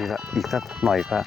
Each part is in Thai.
นี่ก็อีกสักหน่อยก็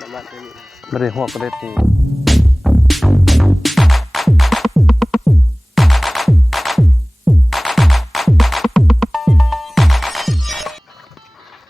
ประไม่ได้หวกก็ได้ปู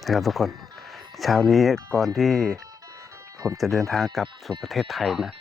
นะครับทุกคน เช้านี้ก่อนที่ผมจะเดินทางกลับสู่ประเทศไทยนะ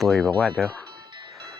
ตัวเอบอกว่าเดี๋ยว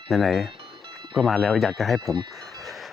ไหนๆก็มาแล้วอยากจะให้ผม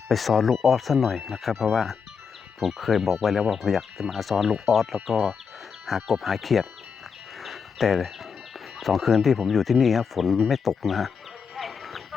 ไปซ้อนลูกออสสักหน่อยนะครับ เพราะว่าผมเคยบอกไว้แล้วว่าผมอยากจะมาซ้อนลูกออสแล้วก็หากบหาเขียด แต่สองคืนที่ผมอยู่ที่นี่ครับฝนไม่ตกนะฮะ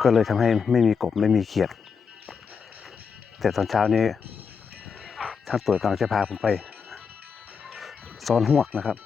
ก็เลยทำให้ไม่มีกบไม่มีเขียด แต่ตอนเช้านี้ช่างตรวจกำลังจะพาผมไปซ้อนหวกนะครับ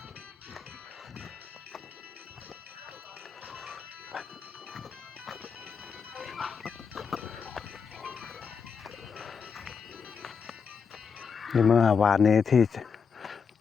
นี่เมื่อวานนี้ที่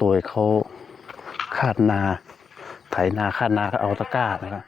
ตัวเขาคาดนา ไถนาคาดนาก็เอาตะกร้านะครับ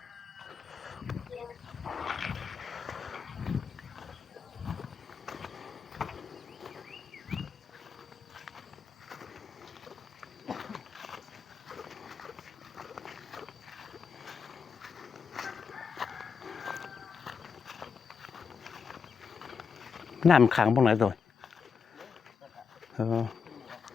น้ำขังตรงไหนตัว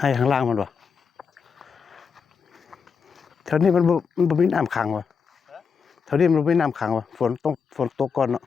ให้ข้างล่างมันวะแถวนี้มันมันบ่มีน้ำขังวะแถวนี้มันบ่มีน้ำขังวะฝนต้องฝนตกก่อนเนาะ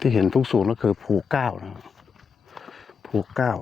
ที่เห็นทุกสูงก็คือภูเก้านะภูเก้า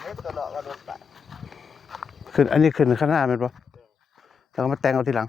เฮ้ยตัวเนาะก็โดนตัด ขึ้น อันนี้ขึ้นข้างหน้าเป็นปะแล้วก็มาแต่งเอาทีหลัง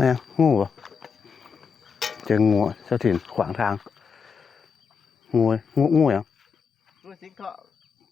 นี่นงูปะเจองูเจ้าถิ่นขว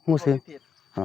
างทางงูงูงูอย่างงูสิงเถาะงูสิงผิดอ๋อ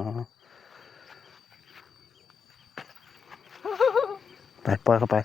ไปปล่อยเข้าไป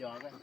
หยอกกัน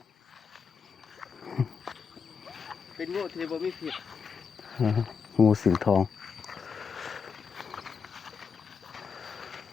เป็นงูที่บ่มีผิดอ่างูสิงทอง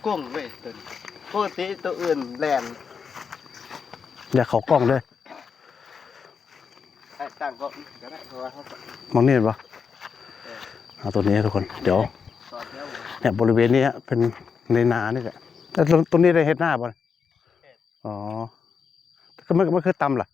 กุ้งเว้ยตัวนี้ปกติตัวอื่นแลนอย่าเขากล้องเลยไอ้ต่างก็ก็ได้เพราะว่าเขามองนี่เห็นปะ เอาตัวนี้ทุกคน เดี๋ยวสอนแล้วเนี่ยบริเวณนี้เป็นในนานี่แหละแต่ตรงตรงนี้ได้เห็ดหน้าป่ะอ๋อก็มันมันคือตำล่ะ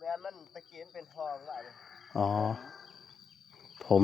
แม่นมันตะกี้มันเป็นทองหลายเลยอ๋อ ผม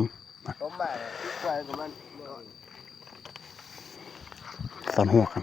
ต้มมาเนี่ยที่ควายกับมันเนาะสอนหัวกัน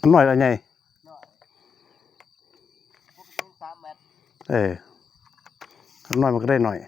อันหน่อยละไง เนาะพวกเป็นสาม เมตรเอออันหน่อยมันก็ได้หน่อย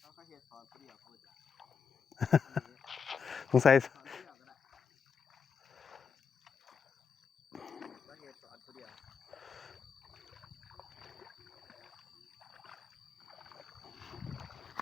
เขาก็เฮ็ดสอนผู้เดียวเขาจะสงสัยสอนผู้เดียวก็ได้เขาเฮ็ดสอนผู้เดียว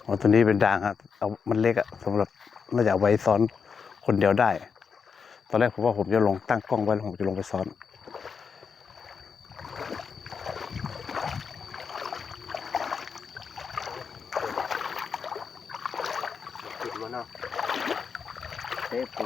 อ๋อตัวนี้เป็นด่างอะเอามันเล็กอะสำหรับน่าจะเอาไว้ซ้อนคนเดียวได้ ตอนแรกผมว่าผมจะลงตั้งกล้องไว้แล้วผมจะลงไปซ้อนติดมันเนาะเฮ้ยปู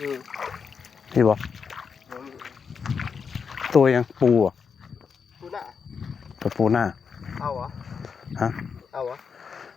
อืมนี่บอกมันตัวยังปูอะปูน่ะตัวปูหน้า เอาเหรอ ฮะ เอาเหรอ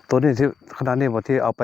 ตัวนี้ที่ขนาดนี้บอกที่เอาไป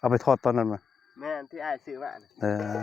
เอาไปทอดตอนนั้นมาแม่นที่อ้ายซื้อมาน่ะเออ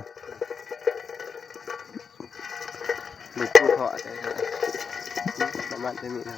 มีปูทอดได้ครับประมาณนี้นะ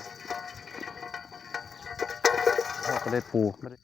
ก็ได้ปูไม่ได้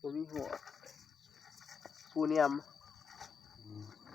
บ่มีหัวปูเนียม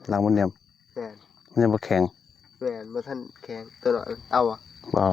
หลังมันเนี่ยแม่นมันยังบ่แข็งแม่นบ่ทันแข็งตัวน้อยเอาอะบ่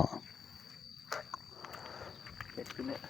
เฮ็ดขึ้นเนี่ย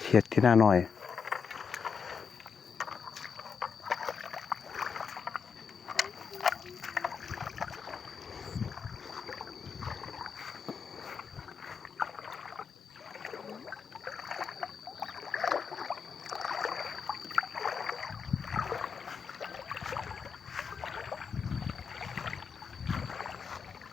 เขียดที่หน้าหน่อย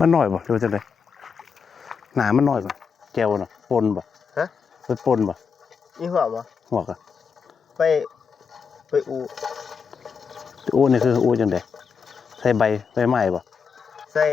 มันหน้อยบ่หรือว่าจังได หนามันน้อยบ่แจวเนาะปนบ่ฮะ ไปปนบ่มีหัวบ่หัวกะไป ไปอูอู้นี่คืออู้จังไดใส่ใบใบไม้บ่ใส่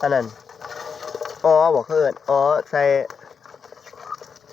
อันนั้นอ๋อบ่เขาเอิ้นอ๋อใส่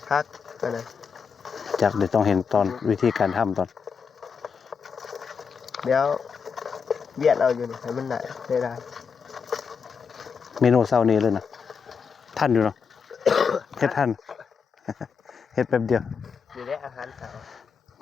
พักอันนั้นจากเดี๋ยวต้องเห็นตอนวิธีการทำตอน เดี๋ยวเบียดเอาอยู่นี่ให้มันได้ได้ได้ เมนูเช้านี้เลยนะท่านอยู่เนาะเฮ็ดท่านเฮ็ดแป๊บเดียวอยู่ได้อาหารเช้า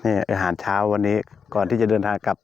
นี่อาหารเช้าวันนี้ก่อนที่จะเดินทางกลับ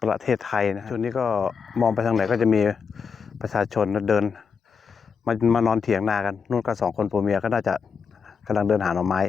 ประเทศไทยนะช่วงนี้ก็มองไปทางไหนก็จะมีประชาชนเดินมามานอนเถียงนากันนู่นก็สองคนผัวเมียก็น่าจะกำลังเดินหาหน่อไม้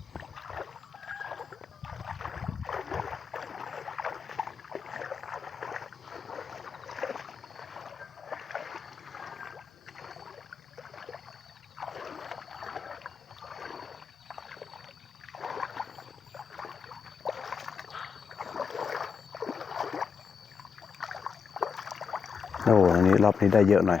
โอ้อันนี้รอบนี้ได้เยอะหน่อย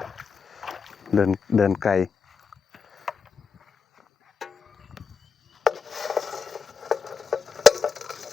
เดินเดินไกล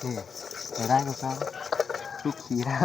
นี่ได้ได้ก็ครับลูกขี่น้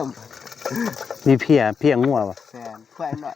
มีเพียเพียงัวปะำแฟนแขวนหน่อย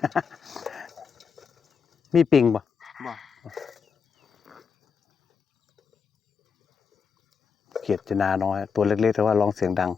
มีปิงปะบ่เขียดจะนาน้อย ตัวเล็กๆแต่ว่าร้องเสียงดัง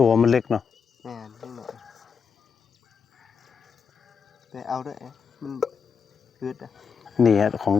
ตัวมันเล็กเนาะแฟนนิดหน่อยแต่เอาด้วยมันอืดอะนี่ฮะของ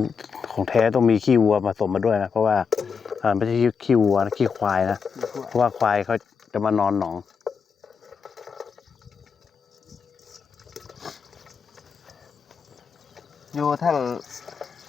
ของแท้ต้องมีขี้วัวผสมมาด้วยนะเพราะว่าอ่าไม่ใช่ขี้ขี้วัวนะขี้ควายนะมีพวกเพราะว่าควายเขาจะมานอนหนอง อยู่ทั้ง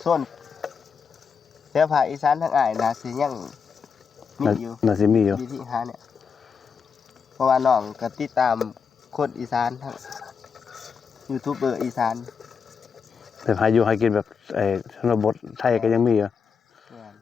ส่วนแถวภาคอีสานทั้งอ้ายนาสิยังมีน่าอยู่ น่าจะมีอยู่ วิธีหาเนี่ยเพ ราะว่าน้องก็ติดตามคนอีสานทั้งยูทูบเบอร์อีสานแต่พายุให้กินแบบไอ้ชนบทไทยก็ยังมีอยู่แม่น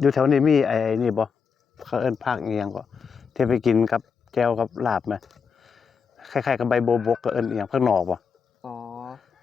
อยู่แถวนี้มีไอ้ไอ้นี่บ่เขาเอิ้นภาคเอียงก็ที่ไปกินกับแจวกับลาบไหมคล้ายๆกับใบโบบกก็เอิ้นเอียงภาคหนอกบ่อ๋อ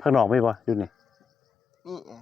ภาคหนอกมีบ่อยู่นี่นี่เอง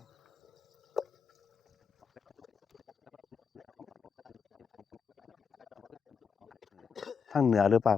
ทางเหนือหรือเปล่า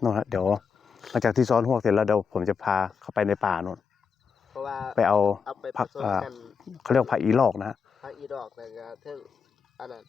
โน่นฮะเดี๋ยวหลังจากที่ซ้อนหวกเสร็จแล้วเดี๋ยวผมจะพาเข้าไปในป่าโน่นเพราะว่าไปเอาเอาไปผผักสมอ่ากันเขาเรียกว่าผักอีลอกนะฮะผักอีดอกแล้วก็เทิงอันนั้น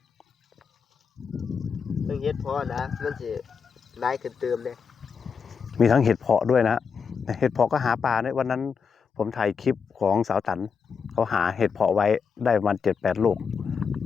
เทิงเฮ็ดพอนะมันสินายขึ้นเติมเลยมีทั้งเห็ดเพาะด้วยนะฮะเห็ดเพาะก็หาปลาเนี่ยวันนั้น ผมถ่ายคลิปของสาวตันเขาหาเห็ดเพาะไว้ได้ประมาณเจ็ดแปดลูก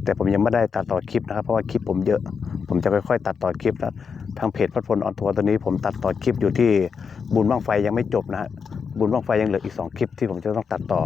แต่ผมยังไม่ได้ตัดต่อคลิปนะครับ เพราะว่าคลิปผมเยอะ ผมจะค่อยๆ ตัดต่อคลิปนะทางเพจพัดพลออนทัวร์ตอนนี้ผมตัดต่อคลิปอยู่ที่บุญบ้างไฟยังไม่จบนะฮะบุญบ้างไฟยังเหลืออีกสองคลิปที่ผมจะต้องตัดต่อ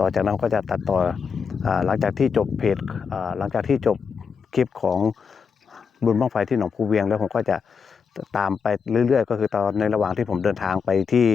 ต่อจากนั้นก็จะตัดต่ออหลังจากที่จบเพจหลังจากที่จบคลิปของบุญบ้างไฟที่หนองภูเวียง แล้วผมก็จะตามไปเรื่อยๆ ก็คือตอนในระหว่างที่ผมเดินทางไปที่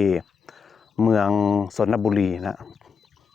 เมืองสนบุรีนะ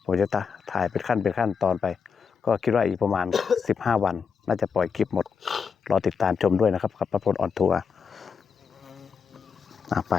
ผมจะถ่ายเป็นขั้นเป็นขั้นตอนไป ก็คิดว่าอีกประมาณ 15 วัน น่าจะปล่อยคลิปหมด รอติดตามชมด้วยนะครับกับประพลออนทัวร์อะไป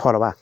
พ่อแล้วป่ะ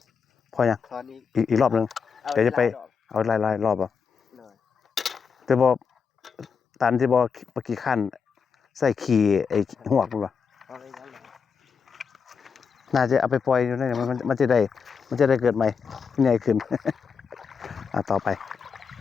พ่อยังตอนนี้อีกอีกรอบนึงอาเดี๋ยวจะไป หลาดอกเอาไล่ไล่รอบอะหน่อยจะบอกตันจะบอกเมื่อกี้ขั้นใส่ขี่ไอ้หัวกมันป่ะเอาไปยังหน่อยน่าจะเอาไปปล่อยอยู่นั่นแหละมันมันมันจะได้ มันจะได้เกิดใหม่ใหญ่ขึ้น อะต่อไป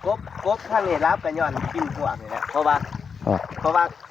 กบกบข้างนี้รับกันย้อนกินพวกนี่แหละเพราะว่า อ๋อ เพราะว่าเ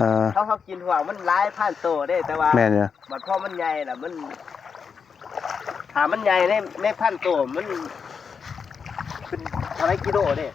อ่อเขาเขากินพวกมันร้ายผ่านโตได้แต่ว่าแม่เนี่ยมันพอมันใหญ่น่ะมันถามมันใหญ่ในในพันโตมันเป็นอะไรกิโลเด้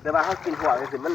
แต่ว่าเขากินหัวก็คือมัน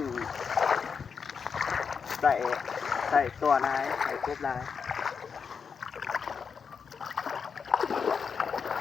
ใส่ใส่ตัวนายใส่กบนาย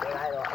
ไม่ได้หรอก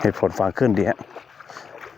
เหตุผลฟังขึ้นดีฮะ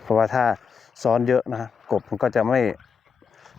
เพราะว่าถ้าซ้อนเยอะนะกบมันก็จะไม่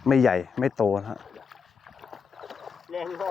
ไม่ใหญ่ไม่โตนะฮะแรงงอ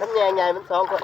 น้ำแยงใหญ่มันสองคน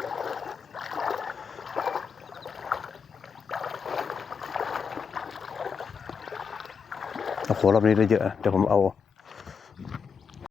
โอ้โหรอบนี้ได้เยอะเดี๋ยวผมเอา